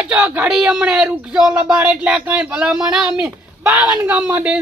ઓછો ઘડી હમણે રૂખજો લબાડ એટલે કઈ ભલામણ અમે બાવન ગામમાં બે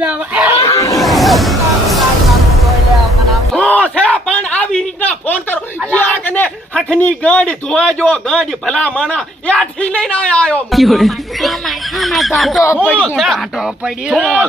હું! છે પણ આવી રીતના ફોન કરો. ક્યાંક ને હખની ગાંડી ધોવાજો ગાંડી ભલા માણા ત્યાંથી લઈને આવ્યો હું.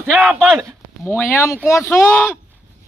છે? પણ હું એમ કહું છું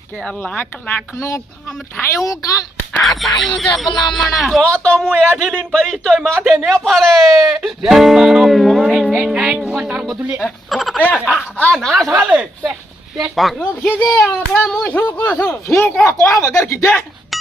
કે લાખ લાખનું કામ થાય હું કામ આ થાય છે ભલામણ તો તો હું એઠી લઈને ફરીશ તોય માથે ને પડે. જે મારો ફોન. તારું બધું લે. આ ના ચાલે રૂપસીજી આપણા હું શું કહું છું? શું કહો કો વગર કીધે.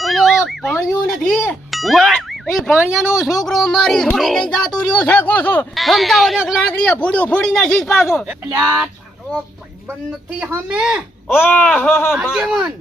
ઓલો ભણ્યું નથી? ઓય એ ભણિયાનો છોકરો મારી છોડી લઈ જાતો રહ્યો છે કો છો. સમજાવો ને લાકડીએ ફૂડ્યું ફૂડી નાખીશ પાછો. અલ્યા તારો ભાઈબંધ નથી હમે ઓહો હો આગેવાન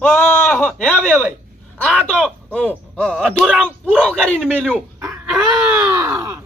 ઓહો હે ભાઈ આ તો અ, અ, પૂરો કરીને મેલ્યું!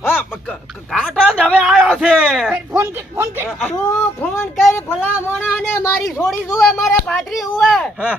હા ક- ક- જ હવે આવ્યો છે. ફોન કર ફોન તું ફોન કરી ભલા મોણા ને મારી છોડી જુએ મારે પાટરી ઉવે હા.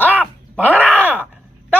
આ ભણા!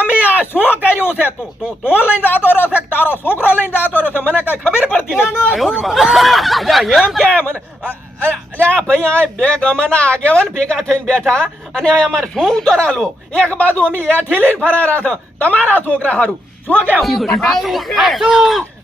તમે આ શું કર્યું છે? તું તું તું લઈને જાતો રહ્યો છે તારો છોકરો લઈને જાતો રહ્યો છે? મને કઈ ખબર પડતી નથી. એમ કે મને અ- અ- અલ્યા ભાઈ આ બે ગામના આગેવાન ભેગા થઈને બેઠા અને આ અમારે શું ઉતરાલો? એક બાજુ અમે એથી લઈને ફરારા છો. તમારા છોકરા હારું. શું કેવું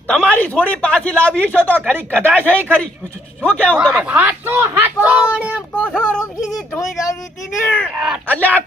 તમારી થોડી પાછી લાવી છે તો ઘડી કદાચ છે ખરી. શું- કેવું તમારે? હાચું હાચું પણ એમ કહું છું રૂપસીજી ધોઈ આવી હતી ને અલ્યા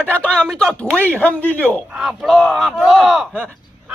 મટા તો અમે તો ધોઈ સમજી લ્યો. આપણો આપણો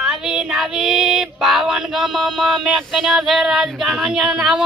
આવી ને આવી બાવન ગામમાં મેં કન્યા છે રાજગાણા નામ.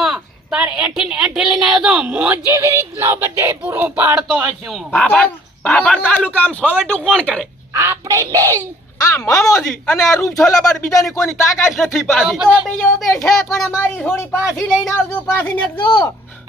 તાર એઠીન એઠીલી આવ્યો તો મોજી રીતનો બધે પૂરો પાડતો હશું. બાબર બાબર તાલુકામાં સોવેટું કોણ કરે? આપણે લઈ આ મામોજી અને આ રૂપ છોલા બાદ બીજાની કોઈની તાકાત નથી પાછી. તો બીજો બે છે પણ મારી થોડી પાછી લઈને આવજો પાછી નાખજો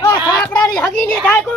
આ સાંકડાની હગી ની થાય કો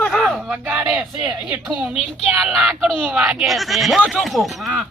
વગાડે છે હેઠું મિલ કે લાકડું વાગે છે? હું કહું હા.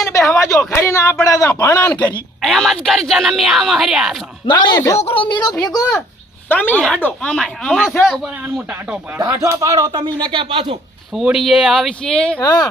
એને બે હવાજો ખરીને આપણે તો ભણાન કરી. એમ જ કરી છે ને મેં આમ હર્યા છો. મારો તમે છોકરો મીનો ભેગો? તમે હાડો. અમાય અમાય. છે? ઉપર આનું ટાટો પાડો. ઢાઢો પાડો તમે ને કે પાછું. થોડીએ આવશે? હા.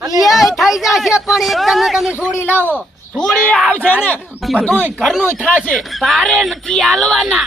એ થઈ જશે પણ એકદમ તમે છોડી લાવો. છોડી આવશે ને? બધું ઘરનું થાશે. તારે નથી હાલવાના.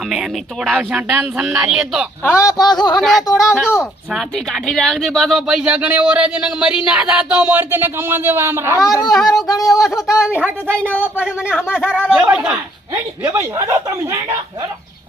અમે એમ તોડાવશે ટેન્શન ના લેતો હા પાછો અમે તોડાવજો. સાથી કાઢી રાખજે પાછો પૈસા ગણે ઓરે છે મરી ના જાતો મોરતે ને કમા દેવા આમ હારું. હારું ગણે એવો છો તમે હટ થઈને આવો પછી મને લે આલો ભાઈ લે ભાઈ હાડો તમે. હેડો.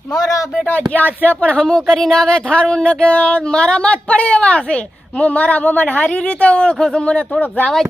મારા બેટા જ્યાં છે પણ હમું કરીને આવે થારું ને કે મારા માં જ પડે એવા છે. હું મારા મમ્માને સારી રીતે ઓળખું છું, મને થોડોક જવા જ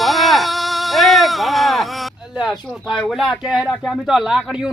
ભણા? અલ્યા શું થાય? ઓલા કે હેરા કે અમે તો લાકડીઓ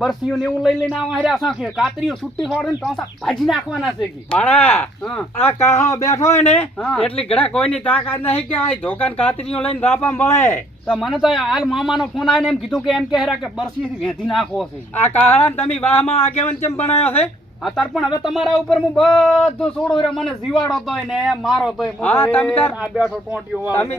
બરસીઓ ને એવું લઈ લઈને આવા હેરા કે કાતરીઓ ફોડે ને ભાજી નાખવાના છે કે. ભાડા આ કાહો બેઠો હોય ને. એટલી ઘડા કોઈની તાકાત નહીં કે આ ધોકાન કાતરીઓ લઈને દાપા મળે. તો મને તો હાલ મામાનો ફોન આવીને એમ કીધું કે એમ કે હેરા કે બરસી વેધી નાખવો છે. આ કાહરા તમે વાહમાં આગેવાન કેમ બનાવ્યો છે? અત્યાર પણ હવે તમારા ઉપર હું બધું છોડું રે મને જીવાડો તોય ને મારો તોય હું હા, તમે તાર- આ બેઠો ટોંટિયો વાળો. તમે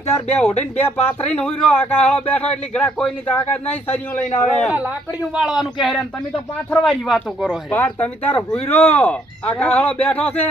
તાર બે ઓઢીને બે પાથરીને હુઈ રહ્યો આકા કાહળો બેઠો એટલી ઘડા કોઈની તાકાત નહીં સરીઓ લઈને આવે. લાકડીયું વાળવાનું કહે રે ને તમે તો પાથરવાની વાતો કરો હે પાર તમે તાર હુઈ રહ્યો. આ કાહળો બેઠો છે.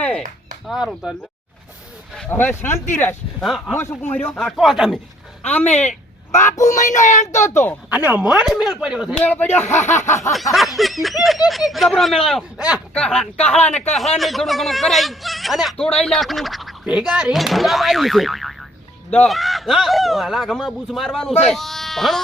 સારું તાર હવે શાંતિ રાખ. હા, હું શું કહું રહ્યો હા કહો તમે? આમે બાપુ મહિનો એણતો તો અને અમારે મેળ પડ્યો છે. મેળ પડ્યો. કબરો મેળાયો એ, કાળા ને કાહળા ને થોડું ઘણું કરાઈ અને તોડાઈ નાખું ભેગા રે જવાનું છે. દ. હા હાલા ગમા બૂચ મારવાનું છે. ભણો.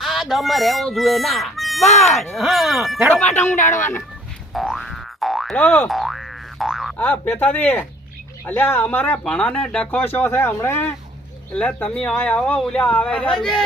આ ગામમાં રહેવો જોઈએ ના. બસ. હા. હેડો પાટા ઉડાડવાના હેલો. આ પેથાદી અલ્યા અમારે ભણાને ડખો શો છે હમણે? એટલે તમે આય આવો ઓલ્યા આવે છે.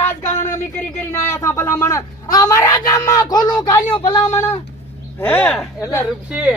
રાજકારણ કરી કરીને આયા હતા ભલામણ. અમારા ગામમાં ખોલું કાલ્યું ભલામણ. હે એટલે રૂપસી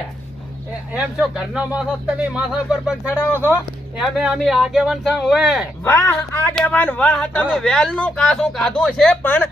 એમ છો ઘરનો જ તમે માથા ઉપર પગ ચડાવો છો? એમે અમે આગેવાન સા હોય. વાહ આગેવાન વાહ તમે વેલનું કાસું ખાધું છે પણ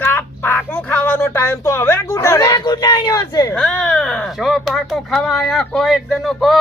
કા પાકું ખાવાનો ટાઈમ તો હવે ગુડાણે ગુડાણ્યો છે. હા. શો પાકો ખાવા આયા કોઈ એક દનો કો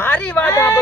મારી વાત આપ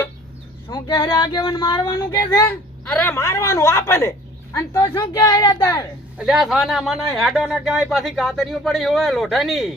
શું કહે રે આગેવાન મારવાનું કે છે? અરે મારવાનું આપને. અને તો શું કહેવાય તાર? અલ્યા સાના મના હેડો ને ક્યાંય પાછી કાતરીઓ પડી હોય લોઢાની.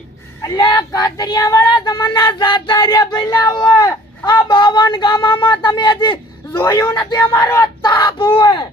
અલ્યા કાતરીયા વાળા તમને જાતા રે ભઈલા હોય. આ બાવન ગામામાં તમે હજી જોયું નથી અમારો તાપ હોય.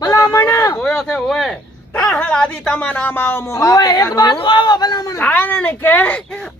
ભલા મને. જોયો છે હોય તા હળાદી તમારા આમ આવો મો હોય એક બાજુ આવો ભલામણ કારણ કે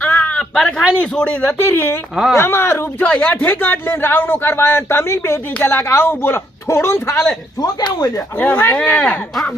આ પરખાની છોડી જતી રહી એમાં રૂપજો હેઠી ગાંઠ લઈને રાવણું કરવા તમે બેટી કલાક આવું બોલો. થોડું ચાલે શું કેવું ને. હા.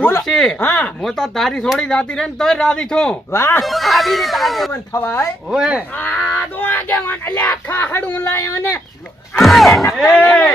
હા. હું તો તારી છોડી જાતી રે તોય રાજી છું. વાહ આવી રીતે આગેવાન થવાય. હોય આ દો આગેવાન અલ્યા ખાહડું લાયો ને!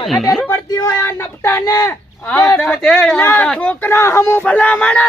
ખબર પડતી હોય આ નપટાને આ તા તે, આ તા. છોકરા હમું ભલામણ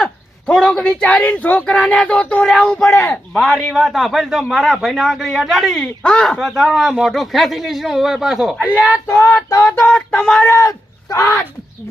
થોડોક વિચારીને છોકરાને જોતું રહેવું પડે. મારી વાત ભાઈ તો મારા ભાઈને આગળ અડાડી. હા. તો તારો આ મોઢું ખેંચી લઈશું ને હોય પાછો. અલ્યા તો તો તો તમારે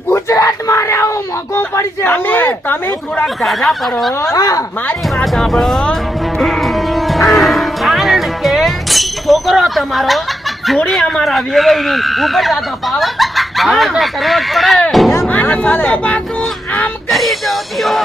ગુજરાતમાં રહેવું મોકો પડશે તમે તમે થોડાક જાજા પડો. મારી વાત સાંભળો. છોકરો તમારો જોડી અમારા વેવાઈની ઉપર જાતો પાવર. પાવર? તો કરવો જ પડે. આમ કરી દો દિયો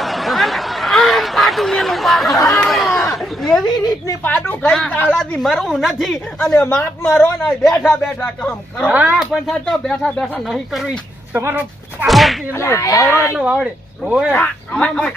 આમ પાટું મેલું પાછું. એવી રીતની પાડું કઈ કાળાથી મરવું નથી અને માપ મારો ને બેઠા બેઠા કામ કરો. હા પંચાયત તો બેઠા બેઠા નહીં કરવી. તમારો પાવરથી એટલે પાવર એટલે વાવડે. અમાય.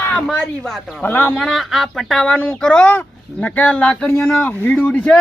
આ મારી વાત. ભલામણા આ પટાવાનું કરો. નકે લાકડીઓના ભીડ ઉડશે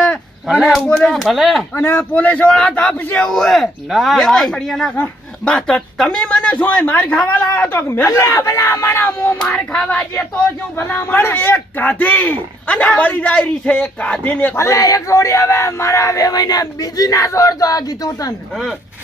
અને ભલે ઉગતા પોલીસ ભલે. અને પોલીસવાળા તાપશે હોય ના એ લાકડીયા ના બા તો તમે મને શું માર ખાવા લાવ્યા તો કે મેલે ભલા ભલામણા મો માર ખાવા જે તો શું પણ ભલામણા એક કાધી અને બળી ડાયરી છે એક કાધી ને ભલે એક જોડી હવે મારા વેવાઈને બીજી ના જોડતો આ કીધું તને.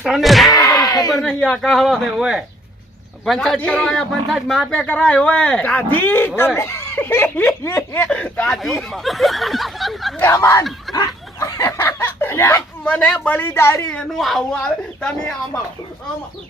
તને ખબર નહીં આ કહવા છે હોય. પંચાયત કરાય પંચાયત માપે કરાય હોય. કાઢી તમે કાઢી કમાન મને બળીદારી એનું આવું આવે. તમે આમાં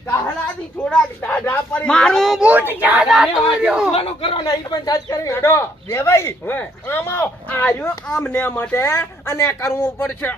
કાહલાથી થોડાક દાઢા પડી મારું બૂટ ક્યાં રહ્યો કરો ને ઈ પંચાયત કરી હડો. વેવાઈ ભાઈ. આમાં આર્યો આમને માટે અને કરવું પડશે.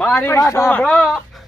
મારી વાત સાંભળો.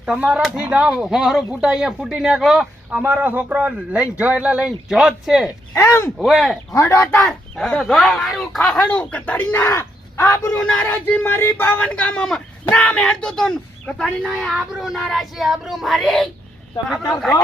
તમારાથી દાવ હોહરો ફૂટાઈ ફૂટી નીકળો. અમારો છોકરો લઈને જો એટલે લઈને જો જ છે. એમ? હોય હડો તાર. હડો જો. મારું ખાહણું કતાડીના આબરૂ નારાજી મારી બાવન ગામમાં. ના મે હડતો તો કતાડીના આબરૂ નારાજી આબરૂ મારી. તમે તો જો.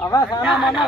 હવે સાના મને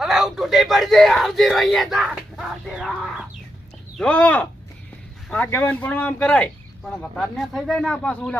હવે હું તૂટી પડજે આવજી રહો અહીંયા તા આવતી રહો. જો. આ ગવન પણ આમ કરાય. પણ વધારે ને થઈ જાય ને પાછું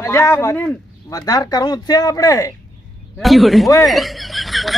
વધારે કરવું જ છે આપણે.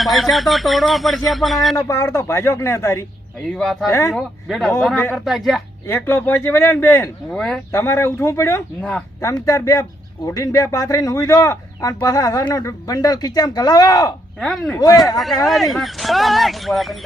પૈસા તો તોડવા પડશે પણ આનો એનો પાવર તો ભાજો ને તારી એ વાત સાચી બેટા હો, જરા બે- કરતા જા એકલો પહોંચી વળ્યા ને બેન ઓય તમારે ઉઠવું પડ્યું ના તમે તાર બે ઉઠીને બે પાથરીને હુઈ દો અને પાછા હજાર નો બંડલ ખીચામ ગલાવો એમ ને ઓય આ કહાની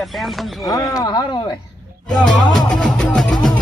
ટેન્શન શું હા હારો હવે હવે